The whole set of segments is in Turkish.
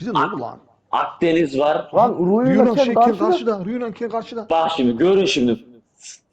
Bize ne oldu lan? Akdeniz var. Lan Yunan Ken şey karşıda. karşıda. Yunan Ken karşıda. Bak şimdi görün şimdi.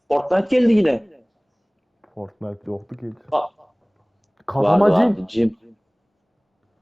Fortnite geldi yine. Fortnite yoktu ki hiç. Bak. Var, Kazama var, Jin. Jim.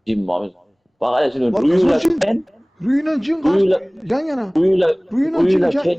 Jim Muhammed. Bak hele şimdi Bak, Ruyu'yla Jim. Ken. Yunan Cin Ruyu'yla karşı yan yana. Ruyu'la Ruyuna Cin Ruyu'la yan Ken.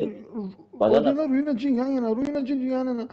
Cin yan yana. Ruyuna Cin yan yana.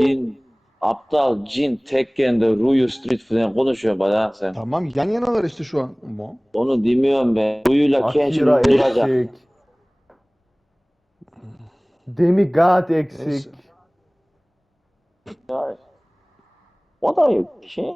Jin. Aptal Jin Tekken'de Ruyu Street falan konuşuyor bana sen. Tamam yan yanalar işte şu an. Ama Onu demiyorum ben. Ruyu'la Ken şimdi Akira duracak. eksik. Demigod eksik. Neyse. Yani. O da yok. Şey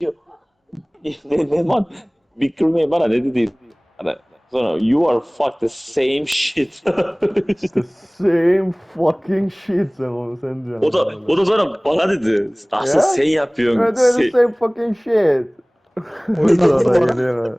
ne ne man Big Bey bana ne dedi? Hani sonra you are fuck the same shit. The same fucking shit sen onu sen diyorsun. o da o da sonra bana dedi. Asıl Ya? sen yapıyorsun. Evet öyle Sen- same fucking shit. Oyun arada. geliyor.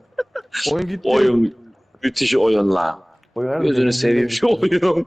Oyun gitti. oyun müthiş oyun lan. Oynar Gözünü mısın? seveyim şu oyun.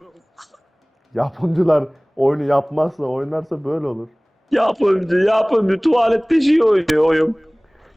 Yapımcılar oyunu yapmazsa oynarsa böyle olur. Yapımcı yapımcı tuvalette şey oynuyor oyun.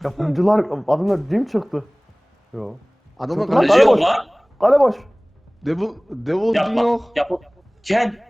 Yapımcılar adamlar cim çıktı. Yo. Adamın Lan Ne kale karşı boş. lan? Kale boş. Devil, Devil Yapma. yok. Yapma. Ken.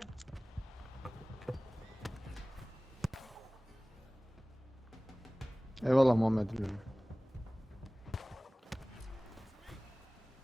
Eyvallah Muhammed diyorum.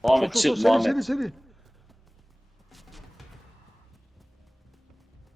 Muhammed Çok çok çık seri Muhammed. seri seri.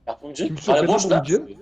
Yapımcı. Kimse Kale yok, boş lan. yapımcı.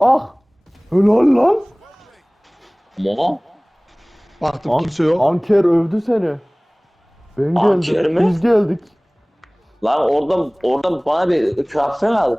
Ah. Helal lan. Mo. Baktım An- kimse yok. Anker övdü seni. Ben Anker geldim. mi? Biz geldik. Lan oradan oradan bana bir krapsen al.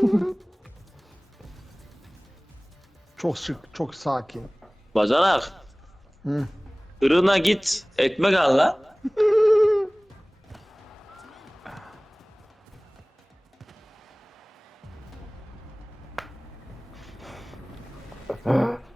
Çok şık, çok sakin. Bacanak. Hı. Fırına git. Ekmek al lan.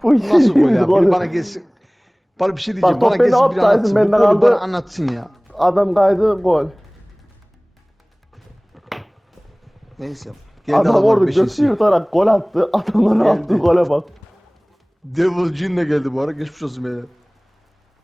Bu işi Nasıl gol ya? Biri bana gelsin. Bana bir şey diyeceğim. Bak, bana gelsin biri anlatsın. Bu golü aldı. bana anlatsın ya. Adam kaydı gol. Neyse. Geldi Adam orada göğsü yırtarak gol attı. Adamların Geldi. attığı gole bak. Devil Cin de geldi bu ara. Geçmiş olsun beyler.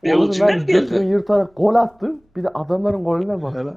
Devil ben mi geldi? göğsünü yırtarak gol attım. Bir de adamların golüne bak. Hele.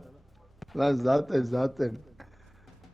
Lan zaten zaten.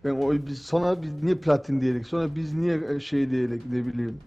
Ben o biz sonra biz niye platin diyelim? Sonra biz niye şey diyelim ne bileyim.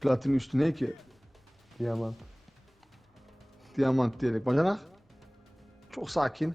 Platin üstü ne ki? Yaman. Diamant diyelim. Bacanak. Çok sakin.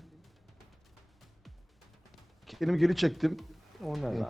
Kendimi geri çektim. O ne lan?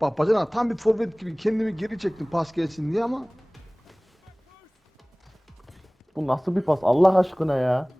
Bak bacanak tam bir forvet gibi kendimi geri çektim pas gelsin diye ama Bu nasıl bir pas Allah aşkına ya.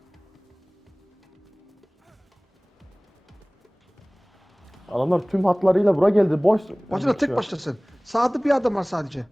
Adamlar tüm hatlarıyla bura geldi. Boş. bacanak tek başlasın. Sağda bir adam var sadece.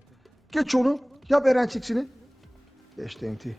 Geç onu. Yap Eren çiksini. Geçti enti.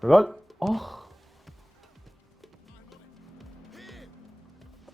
Helal. Ah.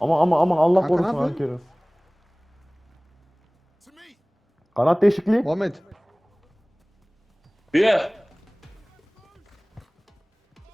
Ama ama ama Allah Kanka, korusun ne yapıyorsun? Anker'i. Kanat değişikliği. Muhammed. Bir.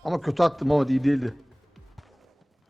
Ama kötü attım ama iyi değildi.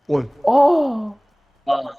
Gol. Aa! Lan.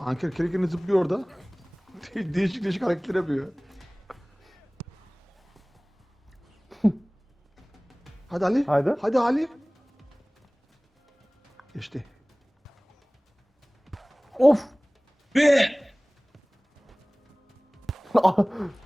Anker kerekeni zıplıyor orada. De- değişik değişik hareketler yapıyor. Hadi Ali. Haydi. Hadi Ali. Geçti. Of! Bir.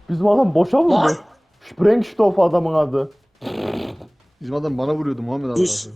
Bizim adam boşa vurdu. Lan! Sprengstoff adamın adı. Bizim adam bana vuruyordu Muhammed abi. Sus.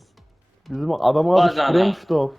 Bizim adamın adı Bak lan. Sprengstoff.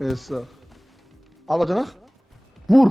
Neyse. Al. Vur!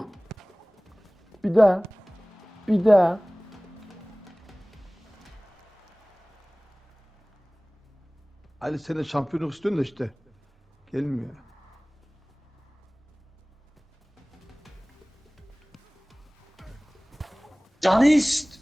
Bir daha. Bir daha. Ali sen de şampiyonluk istiyorsun da işte. Gelmiyor. Canist.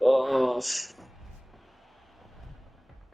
Of.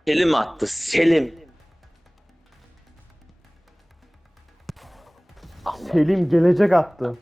Selim attı. Selim. Selim gelecek attı.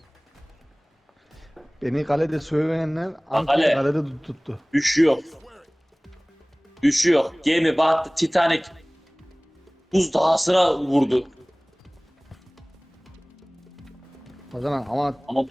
Beni kalede söyleyenler Anker Ale. kalede tut- tuttu. Düşüyor. Düşüyor. Gemi battı. Titanic. buzdağısına vurdu. Bacanak ama Ama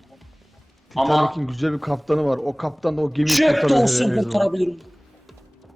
ama Titanic'in güzel bir kaptanı var. O kaptan da o gemiyi jet de kurtarır olsun her zaman. kurtarabilirim.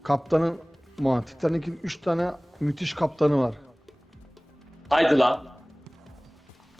Kaptanın ma Titanic'in 3 tane müthiş kaptanı var. Haydi lan.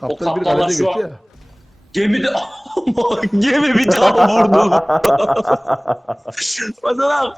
Kaptan bir kaptanlar şu an- ya. Gemi de gemi bir daha vurdu. Mesela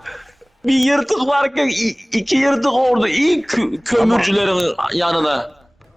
bir yırtık varken iki yırtık orada ilk kö- kömürcülerin yanına.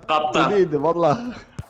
Kaptan. Öyleydi valla.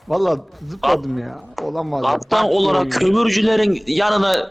Valla zıpladım ya. Olamaz. Kaptan olarak kömürcülerin yanına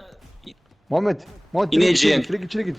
Muhammed. Muhammed İneceğim. içeri git. İçeri git.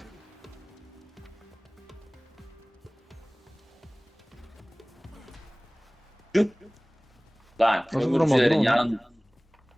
Lan kömürcülerin yanında.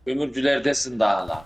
Kömürcülerdesin daha lan.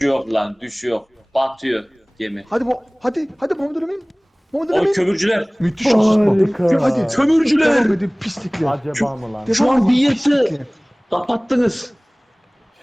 Düşüyor lan düşüyor. Batıyor gemi. Hadi bu hadi hadi Muhammed Emin. Muhammed O Emin. kömürcüler. Müthiş Harika. Hadi Kömürcüler. devam edin pislikler. Acaba mı lan? Şu an bir yırtı kapattınız.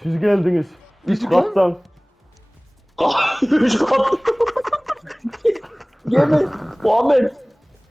Siz geldiniz. Biz kaptan. Gemi. Muhammed.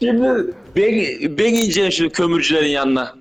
Şimdi ben, ben ineceğim şimdi kömürcülerin yanına.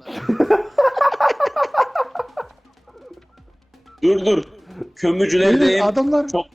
Dur dur. Kömürcülerdeyim. adamlar Çok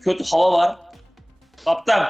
kötü hava var. Kaptan.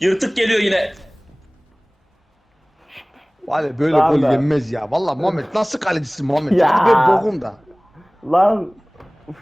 Yırtık geliyor yine. Valla böyle Lan gol be. yenmez ya. Valla Muhammed nasıl kalecisin Muhammed? Ya. Ya. Ben bokum da. Lan Uf.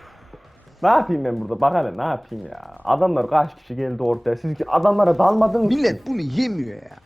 ne yapayım ben burada? Bak hele ne yapayım ya? Adamlar kaç kişi geldi ortaya? Siz ki adamlara dalmadınız. ki. Millet bunu yemiyor ya.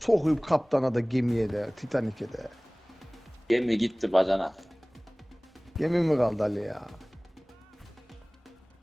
Sokuyup kaptana da gemiye de Titanik'e de. Gemi gitti bacana. Gemi mi kaldı Ali ya?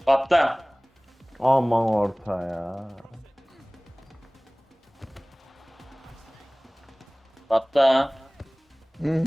Kaptan. Aman ortaya. Kaptan. Hı?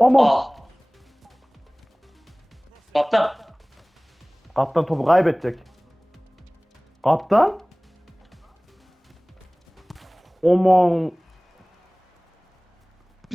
Aman. Ah. Kaptan. Kaptan topu kaybedecek. Kaptan? Aman.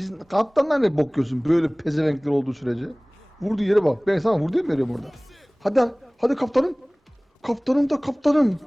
Biz kaptanlar ne bakıyorsun böyle pezevenkler olduğu sürece? Vurduğu yere bak. Ben sana vurdu mu veriyorum orada? Hadi hadi kaptanım. Kaptanım da kaptanım.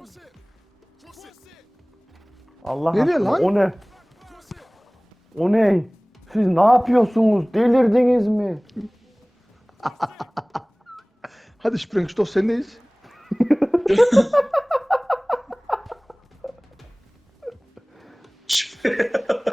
Allah Nereye aşkına, lan? O ne? O ne? Siz ne yapıyorsunuz? Delirdiniz mi? Hadi Sprengstoff sendeyiz.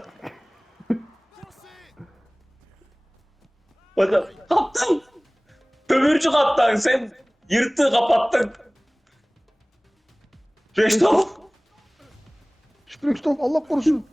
Hocam kaptan. Kömürcü kaptan sen yırtığı kapattın. Reştop. Sprengstoff Allah korusun.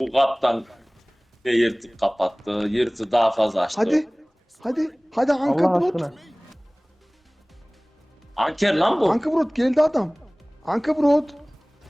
Bu kaptan de yırtık kapattı. Yırtı daha fazla açtı. Hadi. Hadi. Hadi Anka Brot. Anker lan bu. Anka Brot geldi adam. Anka Brot.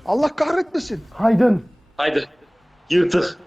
Allah kahretmesin. Haydın. Haydi. Yırtık.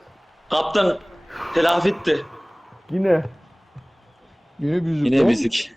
Kaptan telafi etti. Yine. Yine bir Yine müzik.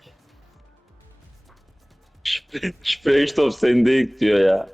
Sprengstoff sendeyik diyor ya.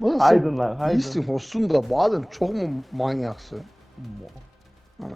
Bana sen Haydın lan haydın. iyisin hoşsun da bazen çok mu manyaksın? Ana,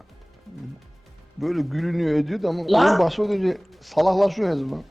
Böyle gülünüyor ediyor da ama Lan! oyun başlamadan önce salaklaşıyor her zaman.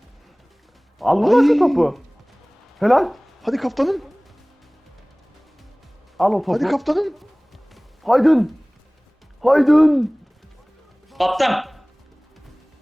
Al lan şu Ay. topu. Helal. Hadi kaptanım. Al o topu. Hadi kaptanım. Haydın. Haydın. Kaptan.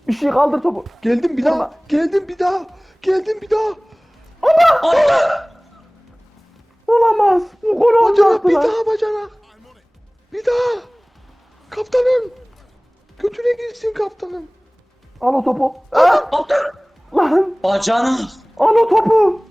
Bir şey kaldır topu. Geldim bir daha. Geldim bir daha. Geldim bir daha. Olamaz. Bu gol olacaktı bir daha bacanak. Bir daha. Kaptanım. Götüne girsin kaptanım. Al o topu. Ah, Kaptan. lan. Bacana. Al o topu.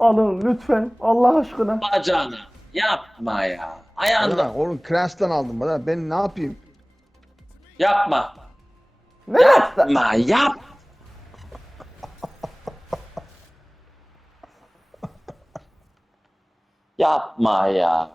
Alın lütfen. Allah aşkına. Bacana. Yapma ya. Ayağında. Bacanak oğlum Kras'tan aldım bacanak. Ben ne yapayım? Yapma. Ne yaptın? Yapma. Yap. Yapma ya.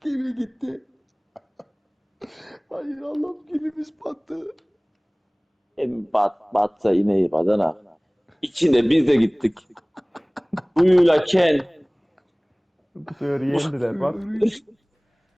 Gemi gitti. Hayır Allah'ım gemimiz battı. Hem bat, batsa ineği badana. İçinde biz de gittik. Uyuyla Ken. Bu sefer yendiler bak.